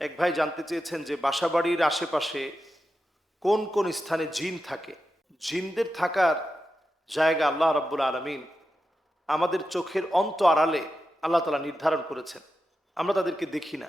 এক ভাই জানতে চেয়েছেন যে বাসাবাড়ির আশেপাশে কোন কোন স্থানে জিন থাকে। জিনদের থাকার জায়গা আল্লাহ রব্বুল আলমিন আমাদের চোখের অন্ত আড়ালে আল্লাহ তালা নির্ধারণ করেছেন। আমরা তাদেরকে দেখি না।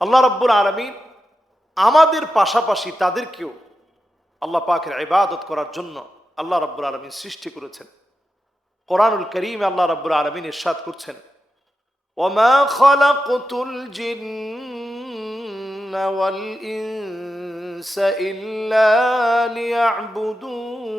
আল্লাহ রব্বুল আলমিন আমাদের পাশাপাশি তাদেরকেও আল্লাহ পাকের ইবাদত করার জন্য আল্লাহ রব্বুল আলমিন সৃষ্টি করেছেন। কোরআনুল করিম আল্লাহ রব্বুল আলমিন ইরশাদ করছেন। وما خلقت الجن والإنس إلا ليعبدون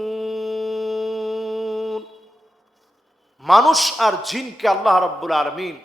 মানুষ আর জিনকে আল্লাহ রাব্বুল আলমিন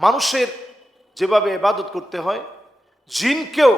মানুষের যেভাবে ইবাদত করতে হয় জিনকেও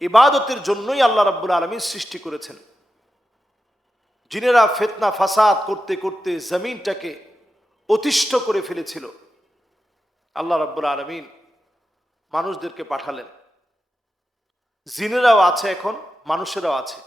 ইবাদতের জন্যই আল্লাহ রাব্বুল আলমিন সৃষ্টি করেছেন জিনেরা ফেতনা ফাসাদ করতে করতে জমিনটাকে অতিষ্ঠ করে ফেলেছিল। আল্লাহ রাব্বুল আলমিন মানুষদেরকে পাঠালেন। জিনেরাও আছে এখন, মানুষেরাও আছে।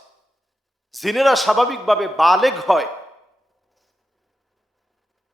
জিনেরা স্বাভাবিকভাবে বালেগ হয়।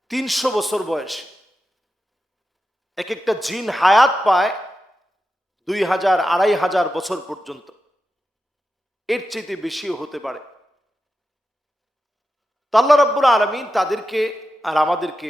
তিনশো বছর বয়স। এক একটা জিন হায়াত পায় দুই হাজার, আড়াই হাজার বছর পর্যন্ত। এর চাইতে বেশিও হতে পারে। তো আল্লাহ রাব্বুল আলমিন তাদেরকে আমাদেরকে,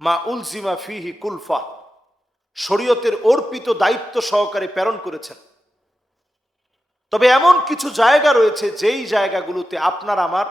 মা উলজিমা ফিহি কুলফা, শরীয়তের অর্পিত দায়িত্ব সহকারে প্রেরণ করেছেন। তবে এমন কিছু জায়গা রয়েছে, যেই জায়গাগুলোতে আপনার আমার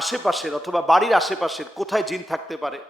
আশেপাশের অথবা বাড়ির আশেপাশের কোথায় জিন থাকতে পারে,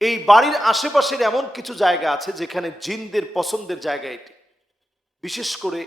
এই বাড়ির আশেপাশের এমন কিছু জায়গা আছে যেখানে জিনদের পছন্দের জায়গা এটি। বিশেষ করে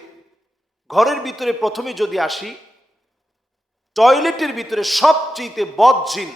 ঘরের ভিতরে প্রথমে যদি আসি টয়লেটের ভিতরে সবচেয়ে বদ জিন,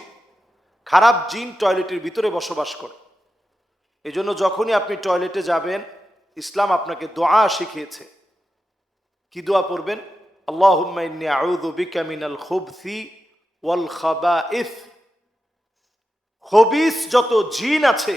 খারাপ জিন টয়লেটের ভিতরে বসবাস করে। এই জন্য যখনই আপনি টয়লেটে যাবেন, ইসলাম আপনাকে দোয়া শিখিয়েছে। কি দোয়া পড়বেন? আল্লাহুম্মা ইন্নী আউযু বিকা মিনাল খুবসি ওয়াল যত জিন আছে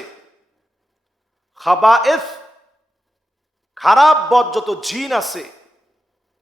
খারাপ বদ যত জিন আছে,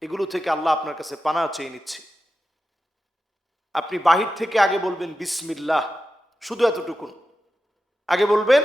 এগুলো থেকে আল্লাহ আপনার কাছে পানা চেয়ে নিচ্ছে। আপনি বাহির থেকে আগে বলবেন বিসমিল্লাহ, শুধু এতটুকুন। আগে বলবেন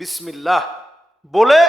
বিসমিল্লাহ, বলে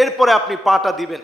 এরপরে আপনি পাটা দিবেন।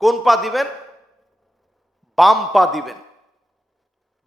কোন পা দিবেন? বাম পা দিবেন।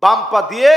বাম পা দিয়ে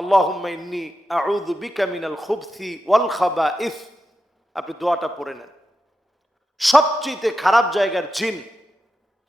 আল্লাহুম্মা ইন্নী আউযু বিকা মিনাল খুবসি ওয়াল খাবাইস, আপনি দোয়াটা পড়ে নেন। সবচেয়ে খারাপ জায়গার জিন,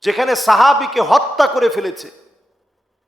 যেখানে সাহাবিকে হত্যা করে ফেলেছে।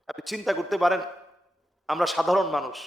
আপনি চিন্তা করতে পারেন আমরা সাধারণ মানুষ।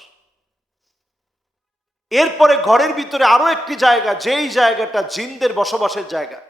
এরপরে ঘরের ভিতরে আরও একটি জায়গা, যেই জায়গাটা জিনদের বসবাসের জায়গা।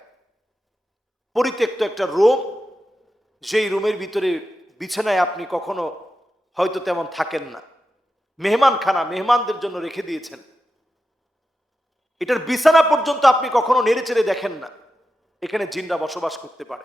পরিত্যক্ত একটা রুম, যেই রুমের ভিতরে বিছানায় আপনি কখনো হয়তো তেমন থাকেন না। মেহমানখানা, মেহমানদের জন্য রেখে দিয়েছেন। এটার বিছানা পর্যন্ত আপনি কখনো নেড়ে চেড়ে দেখেন না। এখানে জিনরা বসবাস করতে পারে।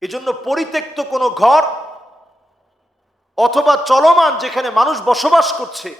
এজন্য পরিত্যক্ত কোনো ঘর অথবা চলমান যেখানে মানুষ বসবাস করছে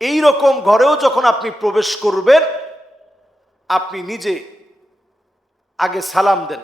এই রকম ঘরেও যখন আপনি প্রবেশ করবেন, আপনি নিজে আগে সালাম দেন।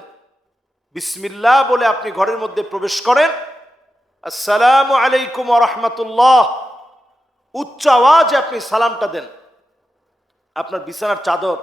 বিসমিল্লাহ বলে আপনি ঘরের মধ্যে প্রবেশ করেন। আসসালামু আলাইকুম রহমতুল্লাহ। উচ্চ আওয়াজে আপনি সালামটা দেন। আপনার বিছানার চাদর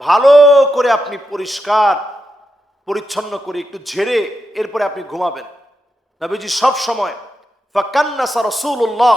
ভালো করে আপনি পরিষ্কার, পরিচ্ছন্ন করে একটু ঝেড়ে এরপরে আপনি ঘুমাবেন। নবীজি সব সময়, ফাকান্নাসা রসুল্লাহ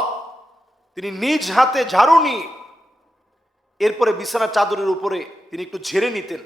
তিনি নিজ হাতে ঝাড়ু নিয়ে এরপরে বিছানা চাদরের উপরে তিনি একটু ঝেড়ে নিতেন।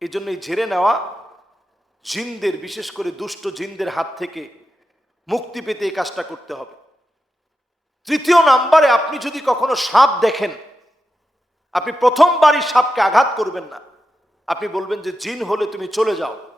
এই জন্য এই ঝেড়ে নেওয়া জিনদের, বিশেষ করে দুষ্ট জিনদের হাত থেকে মুক্তি পেতে এই কাজটা করতে হবে। তৃতীয় নাম্বারে আপনি যদি কখনো সাপ দেখেন, আপনি প্রথমবারই সাপকে আঘাত করবেন না। আপনি বলবেন যে জিন হলে তুমি চলে যাও।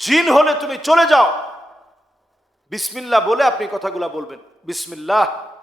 জিন হলে তুমি চলে যাও। বিসমিল্লাহ বলে আপনি কথাগুলা বলবেন। বিসমিল্লাহ,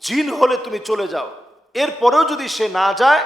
জিন হলে তুমি চলে যাও। এরপরেও যদি সে না যায়,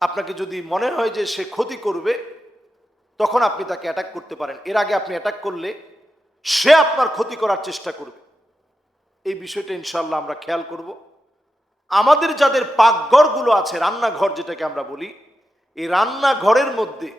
আপনাকে যদি মনে হয় যে সে ক্ষতি করবে, তখন আপনি তাকে অ্যাটাক করতে পারেন। এর আগে আপনি অ্যাটাক করলে সে আপনার ক্ষতি করার চেষ্টা করবে। এই বিষয়টা ইনশাল্লাহ আমরা খেয়াল করব। আমাদের যাদের পাকঘরগুলো আছে, রান্নাঘর যেটাকে আমরা বলি, এই রান্নাঘরের মধ্যে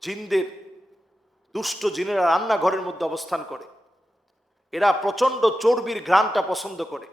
জিনদের দুষ্ট জিনেরা রান্নাঘরের মধ্যে অবস্থান করে। এরা প্রচণ্ড চর্বির ঘ্রাণটা পছন্দ করে।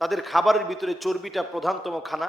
তাদের খাবারের ভিতরে চর্বিটা প্রধানতম খানা।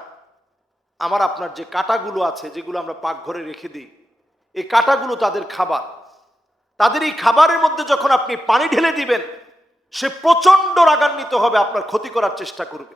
আমার আপনার যে কাটাগুলো আছে, যেগুলো আমরা পাকঘরে রেখে দিই, এই কাটাগুলো তাদের খাবার। তাদের এই খাবারের মধ্যে যখন আপনি পানি ঢেলে দিবেন, সে প্রচণ্ড রাগান্বিত হবে, আপনার ক্ষতি করার চেষ্টা করবে।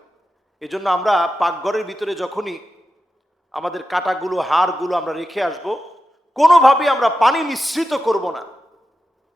এজন্য আমরা পাকঘরের ভিতরে যখনই আমাদের কাটাগুলো, হাড়গুলো আমরা রেখে আসব কোনোভাবেই আমরা পানি মিশ্রিত করব না।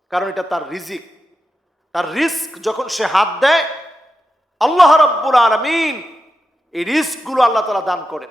কারণ এটা তার রিজিক। তার রিস্ক যখন সে হাত দেয়, আল্লাহ রব্বুল আলমিন এই রিস্কগুলো আল্লাহ তালা দান করেন।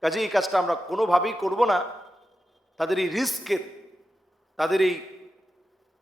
কাজে এই কাজটা আমরা কোনোভাবেই করব না। তাদের এই রিস্কের, তাদের এই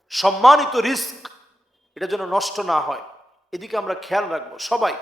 সম্মানিত রিস্ক, এটা যেন নষ্ট না হয়। এদিকে আমরা খেয়াল রাখব সবাই।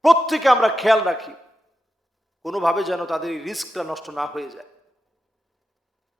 প্রত্যেকে আমরা খেয়াল রাখি। কোনোভাবে যেন তাদের এই রিস্কটা নষ্ট না হয়ে যায়।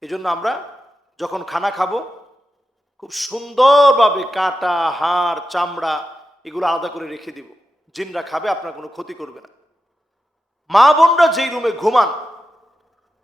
এজন্য আমরা যখন খানা খাব, খুব সুন্দরভাবে কাটা, হাড়, চামড়া এগুলো আলাদা করে রেখে দিব। জিনরা খাবে, আপনার কোনো ক্ষতি করবে না। মা বোনরা যেই রুমে ঘুমান,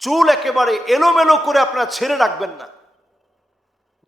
চুল একেবারে এলোমেলো করে আপনারা ছেড়ে রাখবেন না।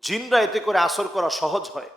জিনরা এতে করে আসর করা সহজ হয়।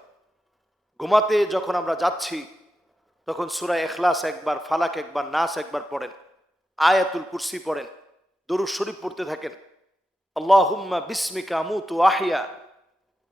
ঘুমাতে যখন আমরা যাচ্ছি, তখন সুরা এখলাস একবার, ফালাক একবার, নাস একবার পড়েন, আয়াতুল কুরসি পড়েন, দরুদ শরীফ পড়তে থাকেন। আল্লাহুম্মা বিস্মিকা মুতু আহিয়া।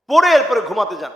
পড়ে এরপরে ঘুমাতে যান।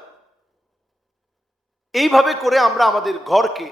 এইভাবে করে আমরা আমাদের ঘরকে,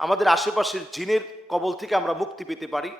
আমাদের আশেপাশের জিনের কবল থেকে আমরা মুক্তি পেতে পারি।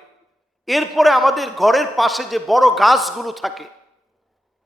এরপরে আমাদের ঘরের পাশে যে বড় গাছগুলো থাকে,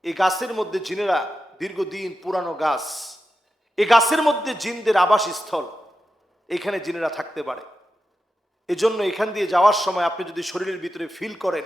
এই গাছের মধ্যে জিনেরা দীর্ঘদিন পুরানো গাছ, এই গাছের মধ্যে জিনদের আবাসস্থল, এখানে জিনেরা থাকতে পারে। এজন্য এখান দিয়ে যাওয়ার সময় আপনি যদি শরীরের ভিতরে ফিল করেন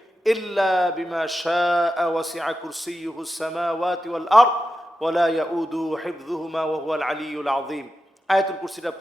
ইল্লা বিমা শাআ ওয়াসিআ কুরসিয়ুহু সামাওয়াতি ওয়াল আরদ ওয়া লা ইয়াউদু হিফযুহুমা ওয়া হুয়াল আলিয়ুল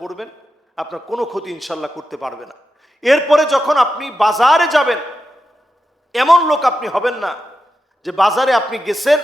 পড়বেন, আপনার কোনো ক্ষতি ইনশাল্লাহ করতে পারবে না। এরপরে যখন আপনি বাজারে যাবেন, এমন লোক আপনি হবেন না যে বাজারে আপনি গেছেন,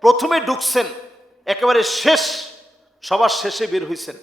প্রথমে ঢুকছেন, একেবারে শেষ, সবার শেষে বের হইছেন।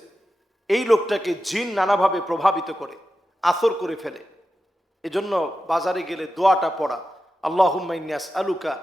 এই লোকটাকে জিন নানাভাবে প্রভাবিত করে আসর করে ফেলে। এজন্য বাজারে গেলে দোয়াটা পড়া আল্লাহুম্মাইনিয়াস আলুকা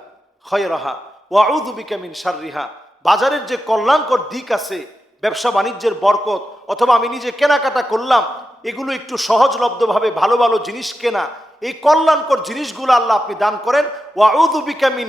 বাজারের যে কল্যাণকর দিক আছে, ব্যবসা বাণিজ্যের বরকত, অথবা আমি নিজে কেনাকাটা করলাম, এগুলো একটু সহজলব্ধভাবে ভালো ভালো জিনিস কেনা, এই কল্যাণকর জিনিসগুলো আল্লাহ আপনি দান করেন ওয়াউদুবিকা মিন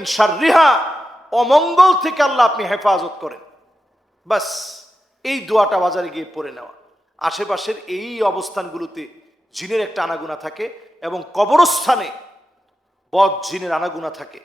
অমঙ্গল থেকে আল্লাহ আপনি হেফাজত করেন। বাস, এই দোয়াটা বাজারে গিয়ে পড়ে নেওয়া। আশেপাশের এই অবস্থানগুলোতে জিনের একটা আনাগুনা থাকে এবং কবরস্থানে বদ জিনের আনাগুনা থাকে।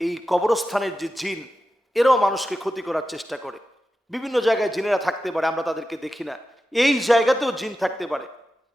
এই কবরস্থানের যে জিন, এরাও মানুষকে ক্ষতি করার চেষ্টা করে। বিভিন্ন জায়গায় জিনেরা থাকতে পারে, আমরা তাদেরকে দেখি না। এই জায়গাতেও জিন থাকতে পারে।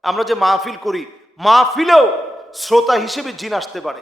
আমরা যে মাহফিল করি, মাহফিলেও শ্রোতা হিসেবে জিন আসতে পারে।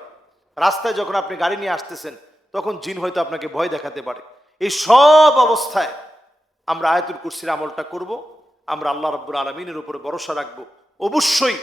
রাস্তায় যখন আপনি গাড়ি নিয়ে আসতেছেন, তখন জিন হয়তো আপনাকে ভয় দেখাতে পারে। এই সব অবস্থায় আমরা আয়াতুল কুরসির আমলটা করব, আমরা আল্লাহ রব্বুর আলমিনের উপরে ভরসা রাখব। অবশ্যই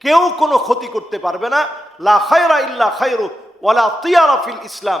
কেউ কোনো ক্ষতি করতে পারবে না লা ইল্লা ওয়ালা তিয়ারা ফিল ইসলাম।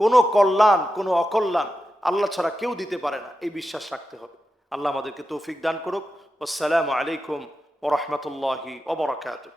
কোনো কল্যাণ, কোনো অকল্যাণ আল্লাহ ছাড়া কেউ দিতে পারে না। এই বিশ্বাস রাখতে হবে। আল্লাহ আমাদেরকে তৌফিক দান করুক। আসসালামু আলাইকুম ওরহমতুল্লাহি ওবরাকাতুহ